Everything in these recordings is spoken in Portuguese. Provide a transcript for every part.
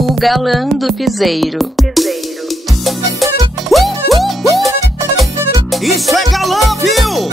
O galã do piseiro. Isso é galã, viu?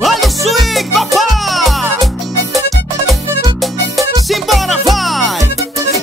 Olha o swing, papá! Simbora, vai!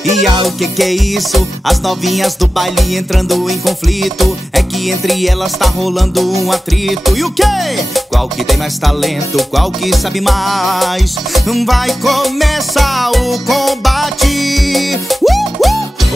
E ah, o que que é isso? As novinhas do baile entrando em conflito É que entre elas tá rolando um atrito E o que? Qual que tem mais talento? Qual que sabe mais? Vai começar o combate uh,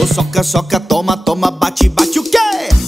soca, soca, toma, toma, bate, bate o quê?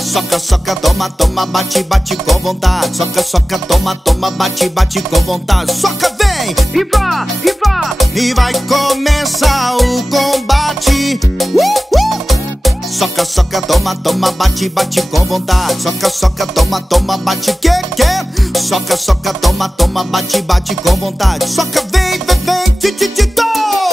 Soca, soca, toma, toma, bate, bate com vontade Soca, soca, toma, toma, bate, bate com vontade Soca, vem! E vá, e vá! E vai começar o combate uh, uh! Soca, soca, toma, toma, bate, bate com vontade Soca, soca, toma, toma, bate, que, que? Soca, soca, toma, toma, bate, bate com vontade Soca, vem, vem, vem, ti, ti, ti, tô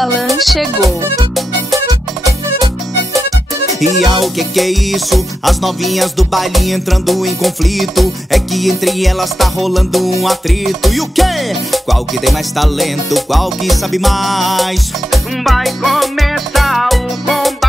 galã chegou. E ah, o que que é isso? As novinhas do baile entrando em conflito É que entre elas tá rolando um atrito E o que? Qual que tem mais talento? Qual que sabe mais? Vai começar o combate.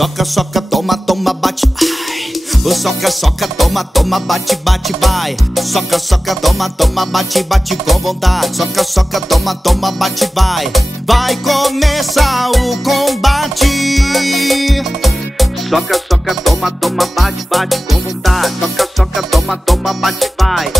Soca, soca, toma, toma, soca, soca, toma, toma, bate, bate, vai. Soca, soca, toma, toma, bate, bate com vontade. Soca, soca, toma, toma, bate, vai. Vai começar o combate. Soca, soca, toma, toma, bate, bate com vontade. Soca, soca, toma, toma, bate, vai.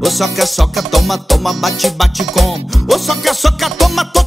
O soca, soca, toma, toma, bate, bate com. O soca, soca, toma, to,